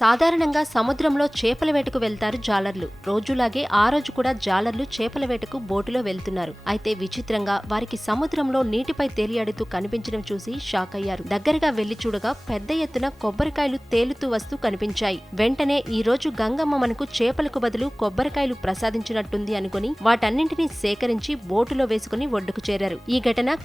సాధారణంగా సముద్రంలో చేపల వేటకు వెళ్తారు జాలర్లు. రోజులాగే ఆ రోజు కూడా జాలర్లు చేపల వేటకు బోటులో వెళ్తున్నారు. అయితే విచిత్రంగా వారికి సముద్రంలో నీటిపై తేలియాడుతూ కనిపించడం చూసి షాక్ అయ్యారు. దగ్గరగా వెళ్ళి చూడగా పెద్ద ఎత్తున కొబ్బరికాయలు తేలుతూ వస్తూ కనిపించాయి. వెంటనే ఈ రోజు గంగమ్మ మనకు చేపలకు బదులు కొబ్బరికాయలు ప్రసాదించినట్టుంది అనుకుని వాటన్నింటినీ సేకరించి బోటులో వేసుకుని ఒడ్డుకు చేరారు. ఈ ఘటన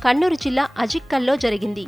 కన్నూరు జిల్లా అజిక్కల్లో జరిగింది.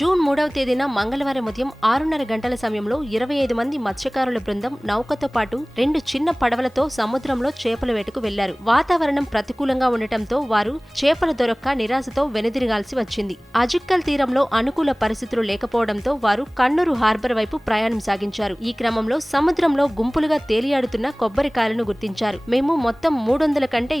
జూన్ మూడవ తేదీన మంగళవారం ఉదయం ఆరున్నర గంటల సమయంలో ఇరవై ఐదు మంది మత్స్యకారుల బృందం నౌకతో పాటు రెండు చిన్న పడవలతో సముద్రంలో చేపల వేటకు వెళ్ళారు. వాతావరణం ప్రతికూలంగా ఉండటంతో వారు చేపలు దొరక్క నిరాశతో వెనుదిరగాల్సి వచ్చింది. అజిక్కల్ తీరంలో అనుకూల పరిస్థితులు లేకపోవడంతో వారు కన్నూరు హార్బర్ వైపు ప్రయాణం సాగించారు. ఈ క్రమంలో సముద్రంలో గుంపులుగా తేలియాడుతున్న కొబ్బరికాయలను గుర్తించారు. మేము మొత్తం మూడు వందల కంటే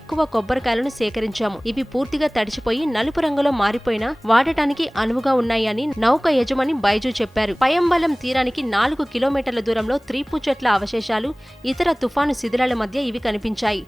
ఎక్కువ కొబ్బరికాయలను సేకరించాము. ఇవి పూర్తిగా తడిచిపోయి నలుపు రంగులో మారిపోయినా వాడటానికి అనువుగా ఉన్నాయి అని నౌక యజమాని బైజు చెప్పారు. పయంబలం తీరానికి నాలుగు కిలోమీటర్ల దూరంలో త్రీపు చెట్ల అవశేషాలు ఇతర తుఫాను శిథిలాల మధ్య ఇవి కనిపించాయి.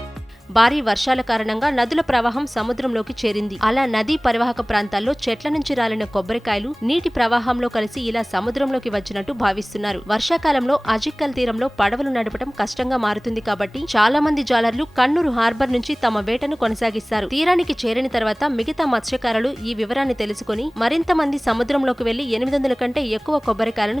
భారీ వర్షాల కారణంగా నదుల ప్రవాహం సముద్రంలోకి చేరింది. అలా నదీ పరివాహక ప్రాంతాల్లో చెట్ల నుంచి రాలిన కొబ్బరికాయలు నీటి ప్రవాహంలో కలిసి ఇలా సముద్రంలోకి వచ్చినట్టు భావిస్తున్నారు. వర్షాకాలంలో అజిక్కల్ తీరంలో పడవలు నడపడం కష్టంగా మారుతుంది కాబట్టి చాలా మంది జాలర్లు కన్నూరు హార్బర్ నుంచి తమ వేటను కొనసాగిస్తారు. తీరానికి చేరిన తర్వాత మిగతా మత్స్యకారులు ఈ వివరాన్ని తెలుసుకుని మరింత మంది సముద్రంలోకి వెళ్ళి ఎనిమిది వందల కంటే ఎక్కువ కొబ్బరికాయలను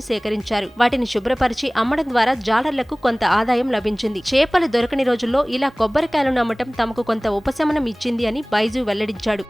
సేకరించారు. వాటిని శుభ్రపరిచి అమ్మడం ద్వారా జాలర్లకు కొంత ఆదాయం లభించింది. చేపలు దొరకని రోజుల్లో ఇలా కొబ్బరికాయలను అమ్మటం తమకు కొంత ఉపశమనం ఇచ్చింది అని బైజు వెల్లడించాడు.